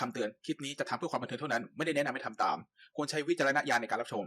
คำเตือนคลิปนี้จะทำเพื่อความบันเทิงเท่านั้น ไม่ได้แนะนำให้ทำตาม ควรใช้วิจารณญาณในการรับชม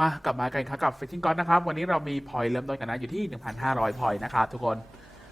มากลับมากันครับกับฟิชชิงก้อนนะครับ วันนี้เรามีพอยเริ่มต้นกันนะอยู่ที่ 1,500พอยนะครับทุกคน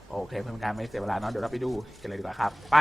โอเคเพื่อเป็นการไม่เสียเวลาเนาะเดี๋ยวเราไปดูกันเลยดีกว่าครับ ไป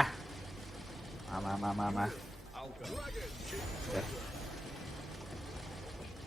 มามามามามา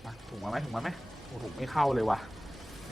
มาถุงมาไหมถุงมาไหมโอ้ถุงไม่เข้าเลยว่ะ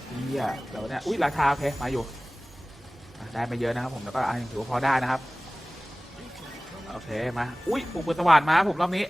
เฮียเดี๋ยวเนี่ยอุ้ยราคาโอเคมาอยู่ได้ไม่เยอะนะครับผมแล้วก็อะยังถือว่าพอได้นะครับ โอเค มา อุ้ยปุ่มปืนสว่านมาผมรอบนี้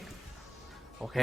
โอเค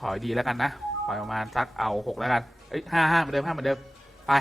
ขอให้ดีแล้วกันนะปล่อยประมาณสักเอาหกแล้วกัน เอ้ยห้าห้าเหมือนเดิมห้าเหมือนเดิม ไป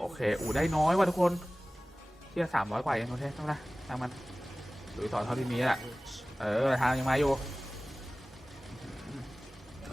โอเค อูได้น้อยว่ะทุกคนเที่ยสามร้อยกว่าเองโอเคต้องนะทางมันหรือต่อเท่าที่มีแหละ เออทางยังมาอยู่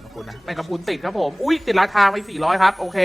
ขอบคุณนะเป็นกระพุนติดครับผม อุ้ยติดราคาไปสี่ร้อยครับ โอเค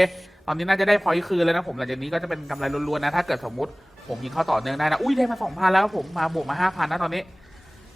ตอนนี้น่าจะได้พอยคืนแล้วนะผม หลังจากนี้ก็จะเป็นกำไรล้วนๆนะ ถ้าเกิดสมมติ ผมยิงเข้าต่อเนื่องได้นะ อุ้ยได้มาสองพันแล้วผมมาบวกมาห้าพันนะตอนนี้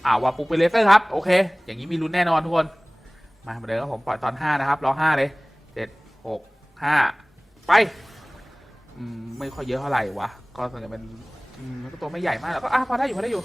อ่าวาปูเปเลเซอร์ครับ โอเค อย่างนี้มีลุ้นแน่นอนทุกคน มาเหมือนเดิมครับผมปล่อยตอนห้านะครับรอห้าเลยเจ็ดหกห้าไป อืมไม่ค่อยเยอะเท่าไหร่วะ ก็ส่วนใหญ่เป็นอืมก็ตัวไม่ใหญ่มากแล้วก็อะพอได้อยู่พอได้อยู่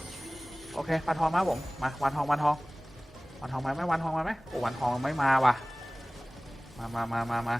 โอเคปลาทองมาผม มาวันทองวันทองวันทองมาไหมวันทองมาไหมโอ้วันทองไม่มาว่ะ มามามามามา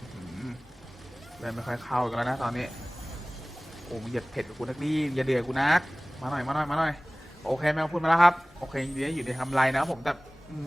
อื้อหือ เล่นไม่ค่อยเข้ากันแล้วนะตอนนี้โอ้มึงอย่าเผ็ดกูนักดิอย่าเดือดกูนัก มาหน่อยมาหน่อยมาหน่อยโอเคแมวพูดมาแล้วครับโอเคอยู่ในอยู่ในทำไรนะผมแต่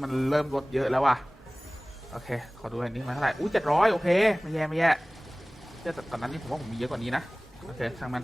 มันเริ่มลดเยอะแล้วว่ะโอเค ขอดูอันนี้มาเท่าไหร่อุ้ยเจ็ดร้อยโอเคไม่แย่ไม่แย่แต่ก่อนนั้นนี่ผมว่าผมมีเยอะกว่านี้นะโอเคช่างมัน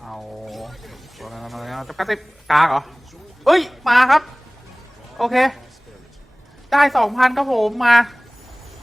เอาตัวนั้นมาแล้วจะกระติบกาเหรอเอ้ยมาครับ โอเค ได้สองพันครับผมมา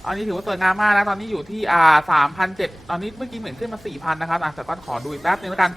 อันนี้ถือว่าสวยงามมากนะตอนนี้อยู่ที่อ่าสามพันเจ็ดตอนนี้เมื่อกี้เหมือนขึ้นมาสี่พันนะครับอะแต่ก็ขอดูอีกแป๊บนึงแล้วกัน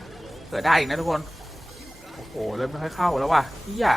เกิดได้อีกนะทุกคนโอ้โหเริ่มไม่ค่อยเข้าแล้วว่ะเฮีย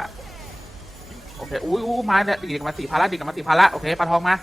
โอเคอุ้ยอุ้มาเนี่ยดีกันมาสี่พันละดีกันมาสี่พันละโอเคปลาทองมา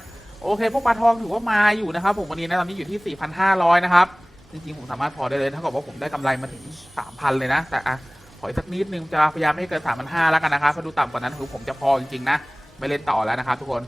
โอเค พวกปลาทองถือว่ามาอยู่นะครับผมวันนี้นะตอนนี้อยู่ที่สี่พันห้าร้อยนะครับจริงๆผมสามารถพอได้เลยเท่ากับว่าผมได้กำไรมาถึงสามพันเลยนะ แต่อะขออีกสักนิดนึงจะพยายามไม่ให้เกินสามพันห้าแล้วกันนะครับถ้าดูต่ำกว่านั้นคือผมจะพอจริงๆนะไม่เล่นต่อแล้วนะครับทุกคน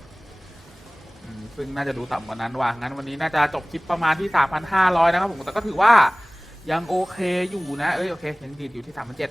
ซึ่งน่าจะดูต่ำกว่านั้นว่ะงั้นวันนี้น่าจะจบคลิปประมาณที่สามพันะครับผมแต่ก็ถือว่ายังโอเคอยู่นะเอ้ยโอเคยังดีดอยู่ที่สามพันเจ็ด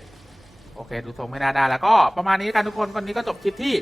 โอเค ดูทรงไม่น่าได้แล้วก็ประมาณนี้กันทุกคนวันนี้ก็จบคลิปที่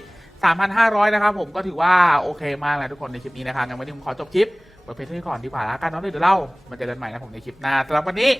3,500 นะครับผมก็ถือว่าโอเคมากเลยทุกคนในคลิปนี้นะครับงั้นวันนี้ผมขอจบคลิปไว้เพียงเท่านี้ก่อนดีกว่าแล้วกันเนาะเดี๋ยวเล่ามาเจอกันใหม่นะผมในคลิปหน้าสำหรับวันนี้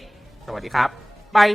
สวัสดีครับบาย